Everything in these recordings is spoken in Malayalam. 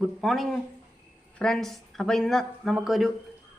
ഗുഡ് മോർണിംഗ് ഫ്രണ്ട്സ് അപ്പോൾ ഇന്ന് നമുക്കൊരു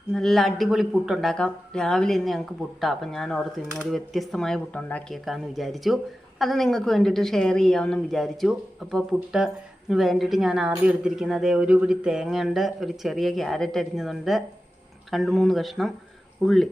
നല്ല അടിപൊളി പുട്ടുണ്ടാക്കാം. രാവിലെ ഇന്ന് ഞങ്ങൾക്ക് പുട്ടാണ് അപ്പം ഞാൻ ഓർത്ത് ഇന്നൊരു വ്യത്യസ്തമായ പുട്ടുണ്ടാക്കിയേക്കാമെന്ന് വിചാരിച്ചു. അത് നിങ്ങൾക്ക് വേണ്ടിയിട്ട് ഷെയർ ചെയ്യാമെന്ന് വിചാരിച്ചു. അപ്പോൾ പുട്ട് വേണ്ടിയിട്ട് ഞാൻ ആദ്യം എടുത്തിരിക്കുന്നത് ഒരു പിടി തേങ്ങയുണ്ട് ഒരു ചെറിയ ക്യാരറ്റ് അരിഞ്ഞതുണ്ട് രണ്ട് മൂന്ന് കഷ്ണം ഉള്ളി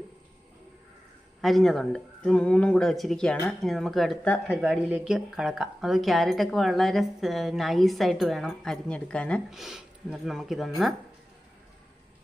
അരിഞ്ഞതുണ്ട്. ഇത് മൂന്നും കൂടെ വെച്ചിരിക്കുകയാണ്. ഇനി നമുക്ക് അടുത്ത പരിപാടിയിലേക്ക് കടക്കാം. അത് ക്യാരറ്റൊക്കെ വളരെ നൈസായിട്ട് വേണം അരിഞ്ഞെടുക്കാൻ. എന്നിട്ട് നമുക്കിതൊന്ന്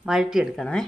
വഴറ്റിയെടുക്കണേ.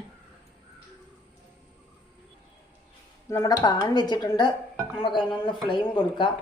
നമ്മുടെ പാൻ വെച്ചിട്ടുണ്ട്. നമുക്ക് അതിനൊന്ന് ഫ്ലെയിം കൊടുക്കാം.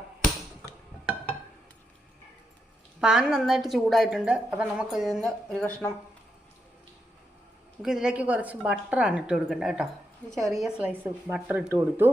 പാൻ നന്നായിട്ട് ചൂടായിട്ടുണ്ട്. അപ്പം നമുക്ക് ഇതിന് ഒരു കഷ്ണം നമുക്ക് ഇതിലേക്ക് കുറച്ച് ബട്ടറാണ് ഇട്ട് കൊടുക്കേണ്ടത് കേട്ടോ. ചെറിയ സ്ലൈസ് ബട്ടർ ഇട്ട് കൊടുത്തു.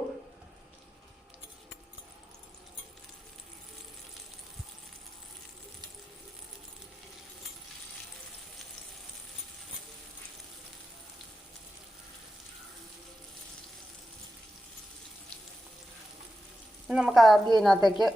ഇനി നമുക്ക് ആദ്യം ഇതിനകത്തേക്ക്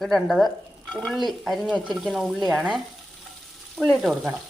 ഇടേണ്ടത് ഉള്ളി അരിഞ്ഞു വെച്ചിരിക്കുന്ന ഉള്ളിയാണേ. ഉള്ളി ഇട്ട് കൊടുക്കണം.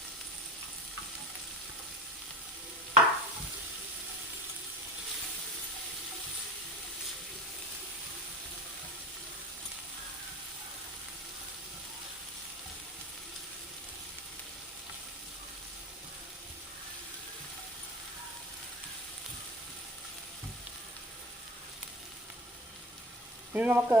ഇനി നമുക്ക്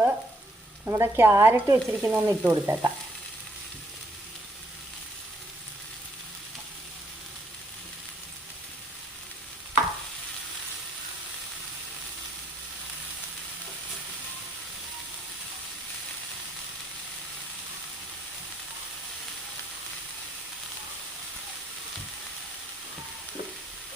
നമ്മുടെ ക്യാരറ്റ് വെച്ചിരിക്കുന്ന ഒന്ന് ഇട്ട് കൊടുത്തേക്കാം.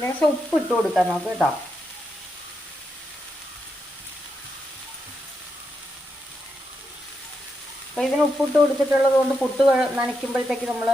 ലേശം ഉപ്പ് ഇട്ട് കൊടുക്കാം നമുക്ക് കേട്ടോ. അപ്പോൾ ഇതിന് ഉപ്പിട്ട് കൊടുത്തിട്ടുള്ളത് കൊണ്ട് പുട്ട് നനയ്ക്കുമ്പോഴത്തേക്ക് നമ്മൾ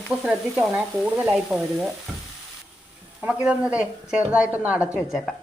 ഉപ്പ് ശ്രദ്ധിച്ചോണേ കൂടുതലായി പോരുത്. നമുക്കിതൊന്ന് ഇതേ ചെറുതായിട്ടൊന്ന് അടച്ചു വെച്ചേക്കാം.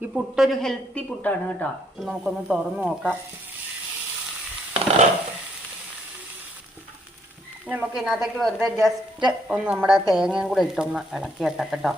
ഈ പുട്ടൊരു ഹെൽത്തി പുട്ടാണ് കേട്ടോ. നമുക്കൊന്ന് തുറന്നു നോക്കാം. നമുക്ക് ഇതിനകത്തേക്ക് വെറുതെ ജസ്റ്റ് ഒന്ന് നമ്മുടെ തേങ്ങയും കൂടെ ഇട്ടൊന്ന് ഇളക്കിയിട്ടാം കേട്ടോ.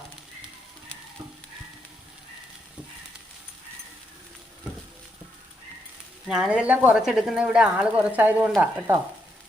ഞാനിതെല്ലാം കുറച്ചെടുക്കുന്ന ഇവിടെ ആൾ കുറച്ചായതുകൊണ്ടാണ് കേട്ടോ.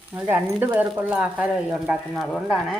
നിങ്ങൾ രണ്ട് പേർക്കുള്ള ആഹാരം ഈ ഉണ്ടാക്കുന്നത്. അതുകൊണ്ടാണ്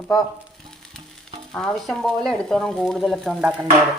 അപ്പോൾ ആവശ്യം പോലെ എടുത്തോണം കൂടുതലൊക്കെ ഉണ്ടാക്കേണ്ടത്.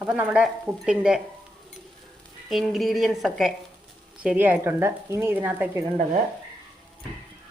അപ്പം നമ്മുടെ പുട്ടിന്റെ ഇൻഗ്രീഡിയൻസ് ഒക്കെ ശരിയായിട്ടുണ്ട്. ഇനി ഇതിനകത്തേക്ക് ഇടേണ്ടത്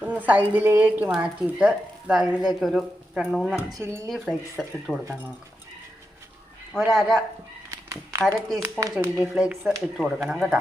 ഒന്ന് സൈഡിലേക്ക് മാറ്റിയിട്ട് ഇതാ ഇതിലേക്കൊരു രണ്ട് മൂന്ന് ചില്ലി ഫ്ലേക്സ് ഇട്ട് കൊടുക്കാം നമുക്ക്. ഒരര അര ടീസ്പൂൺ ചില്ലി ഫ്ലേക്സ് ഇട്ട് കൊടുക്കണം കേട്ടോ.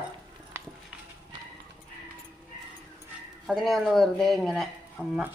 അതിനെ ഒന്ന് വെറുതെ ഇങ്ങനെ ഒന്ന്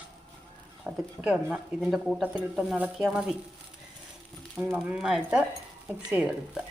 പതുക്കെ ഒന്ന് ഇതിന്റെ കൂട്ടത്തിലിട്ടൊന്ന് ഇളക്കിയാൽ മതി. നന്നായിട്ട് മിക്സ് ചെയ്തെടുക്കുക.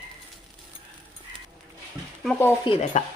നമുക്ക് ഓഫ് ചെയ്തേക്കാം.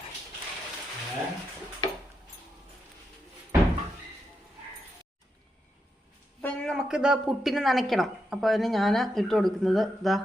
അപ്പം ഇനി നമുക്കിത് പുട്ടിന് നനയ്ക്കണം. അപ്പോൾ അതിന് ഞാൻ ഇട്ട് കൊടുക്കുന്നത് ഇതാ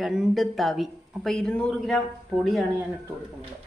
രണ്ട് തവി. അപ്പോൾ ഇരുന്നൂറ് ഗ്രാം പൊടിയാണ് ഞാൻ ഇട്ട് കൊടുക്കുന്നത്.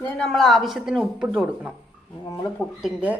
ഇനി നമ്മൾ ആവശ്യത്തിന് ഉപ്പിട്ട് കൊടുക്കണം. നമ്മൾ പുട്ടിന്റെ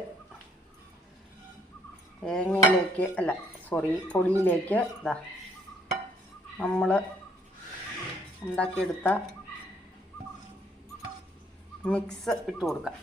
തേങ്ങയിലേക്ക് അല്ല സോറി പൊടിയിലേക്ക് ഇതാ നമ്മൾ ഉണ്ടാക്കിയെടുത്ത മിക്സ് ഇട്ട് കൊടുക്കാം.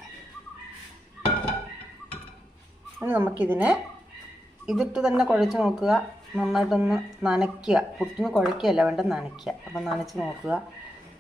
ഇനി നമുക്കിതിനെ ഇതിട്ട് തന്നെ കുഴച്ച് നോക്കുക. നന്നായിട്ടൊന്ന് നനയ്ക്കുക. പുട്ടിന് കുഴയ്ക്കുകയല്ല വേണ്ട നനയ്ക്കുക. അപ്പം നനച്ച് നോക്കുക.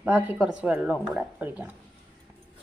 ബാക്കി കുറച്ച് വെള്ളവും കൂടെ ഒഴിക്കണം.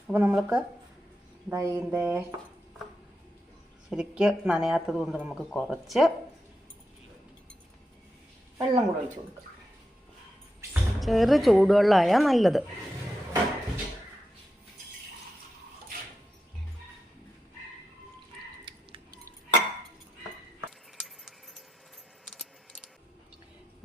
അപ്പോൾ നമ്മൾക്ക് ശരിക്കും ശരിക്ക് നനയാത്തത് കൊണ്ട് നമുക്ക് കുറച്ച് വെള്ളം കൂടെ ഒഴിച്ച് കൊടുക്കാം. ചെറു ചൂടുവെള്ളമായാൽ നല്ലത്.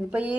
ഇതിപ്പോൾ ഈ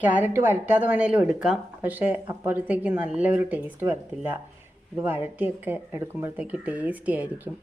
ക്യാരറ്റ് വഴറ്റാതെ വേണേലും എടുക്കാം. പക്ഷേ അപ്പോഴത്തേക്ക് നല്ലൊരു ടേസ്റ്റ് വരത്തില്ല. ഇത് വഴറ്റിയൊക്കെ എടുക്കുമ്പോഴത്തേക്ക് ടേസ്റ്റി ആയിരിക്കും.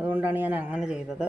അതുകൊണ്ടാണ് ഞാൻ അങ്ങനെ ചെയ്തത്.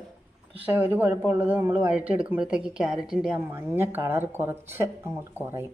പക്ഷേ ഒരു കുഴപ്പമുള്ളത് നമ്മൾ വഴറ്റി എടുക്കുമ്പോഴത്തേക്ക് ക്യാരറ്റിന്റെ ആ മഞ്ഞ കളർ കുറച്ച് അങ്ങോട്ട് കുറയും.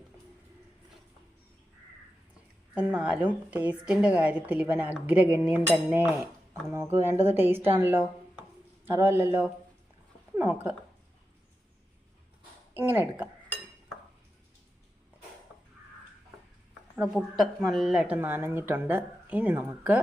എന്നാലും ടേസ്റ്റിന്റെ കാര്യത്തിൽ ഇവൻ അഗ്രഗണ്യം തന്നെ. നമുക്ക് വേണ്ടത് ടേസ്റ്റാണല്ലോ നിറമല്ലല്ലോ നോക്ക്. ഇങ്ങനെ എടുക്കാം. നമ്മുടെ പുട്ട് നല്ലതായിട്ട് നനഞ്ഞിട്ടുണ്ട്. ഇനി നമുക്ക്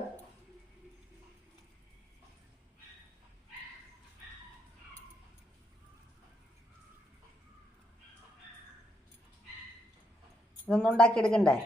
ഇതൊന്നും ഉണ്ടാക്കിയെടുക്കണ്ടേ?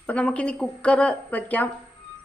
അപ്പം നമുക്കിനി കുക്കർ വയ്ക്കാം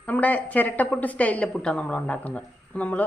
നമ്മുടെ ചിരട്ടപ്പുട്ട് സ്റ്റൈലിലെ പുട്ടാണ് നമ്മൾ ഉണ്ടാക്കുന്നത്. നമ്മൾ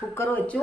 കുക്കർ വെച്ചു.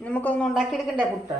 നമുക്കൊന്ന് ഉണ്ടാക്കിയെടുക്കണ്ടേ പുട്ട്?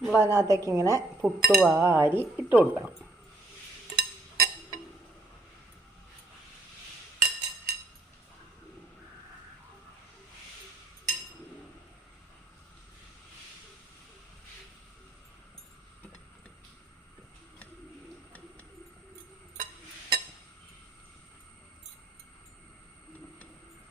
നമ്മളതിനകത്തേക്ക് ഇങ്ങനെ പുട്ട് വാരി ഇട്ട് കൊടുക്കണം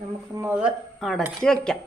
നമുക്കൊന്നത് അടച്ച് വയ്ക്കാം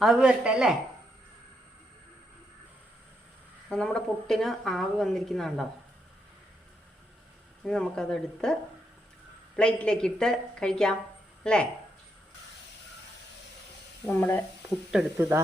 ആവി വരട്ടെ അല്ലേ? നമ്മുടെ പുട്ടിന് ആവി വന്നിരിക്കുന്നുണ്ടോ? ഇനി നമുക്കതെടുത്ത് പ്ലേറ്റിലേക്ക് ഇട്ട് കഴിക്കാം അല്ലേ? നമ്മുടെ പുട്ടെടുത്തതാ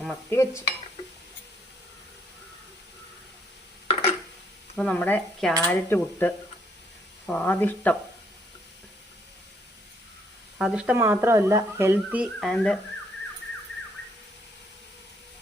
അമർത്തി വെച്ചു. അപ്പോൾ നമ്മുടെ ക്യാരറ്റ് പുട്ട് സ്വാദിഷ്ടം. സ്വാദിഷ്ടം മാത്രമല്ല healthy and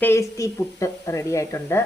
tasty puttu ready ആയിട്ടുണ്ട്.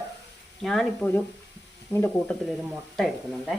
ഞാനിപ്പോൾ ഒരു ഇതിന്റെ കൂട്ടത്തിലൊരു മുട്ട എടുക്കുന്നുണ്ടേ.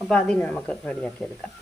അപ്പോൾ അതിനെ നമുക്ക് റെഡിയാക്കി എടുക്കാം.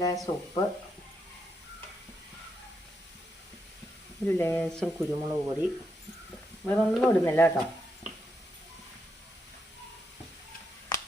ലേശം ഉപ്പ്. ഒരു ലേശം കുരുമുളക് പൊടി. വേറെ ഒന്നും ഇടുന്നില്ല കേട്ടോ.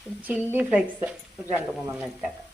ഒരു ചില്ലി ഫ്ലേക്സ് ഒരു രണ്ട് മൂന്നെണ്ണം ഇട്ടേക്കാം.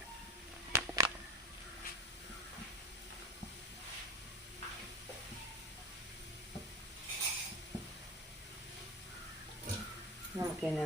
നമുക്കിനി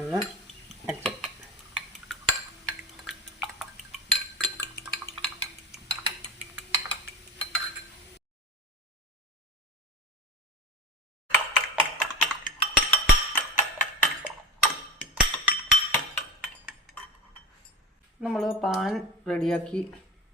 നമ്മൾ പാൻ റെഡിയാക്കി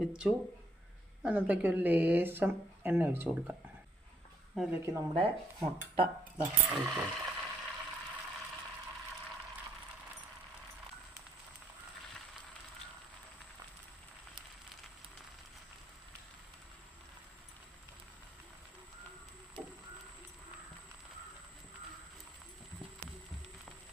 വെച്ചു. അതിനകത്തേക്ക് ഒരു ലേശം എണ്ണ ഒഴിച്ചു കൊടുക്കാം. അതിലേക്ക് നമ്മുടെ മുട്ട ഒഴിച്ചു കൊടുക്കാം.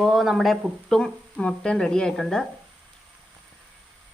അപ്പോൾ നമ്മുടെ പുട്ടും മുട്ടയും റെഡി ആയിട്ടുണ്ട്.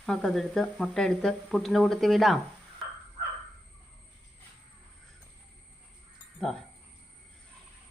നമുക്കതെടുത്ത് മുട്ട എടുത്ത് പുട്ടിന്റെ കൂട്ടത്തിൽ വിടാം.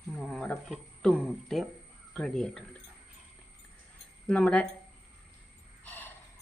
നമ്മുടെ പുട്ടും മുട്ടയും റെഡി ആയിട്ടുണ്ട്. നമ്മുടെ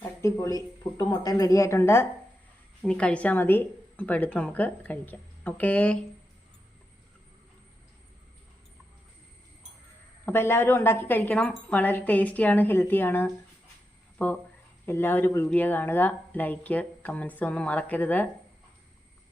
അടിപൊളി പുട്ടും മുട്ടയും റെഡി ആയിട്ടുണ്ട്. ഇനി കഴിച്ചാൽ മതി. അപ്പോൾ എടുത്ത് നമുക്ക് കഴിക്കാം. ഓക്കേ അപ്പോൾ എല്ലാവരും ഉണ്ടാക്കി കഴിക്കണം. വളരെ ടേസ്റ്റിയാണ് ഹെൽത്തിയാണ്. അപ്പോൾ എല്ലാവരും വീഡിയോ കാണുക. ലൈക്ക് കമൻസ് ഒന്നും മറക്കരുത്.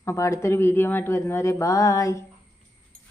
അപ്പോൾ അടുത്തൊരു വീഡിയോ ആയിട്ട് വരുന്നവരെ ബായ്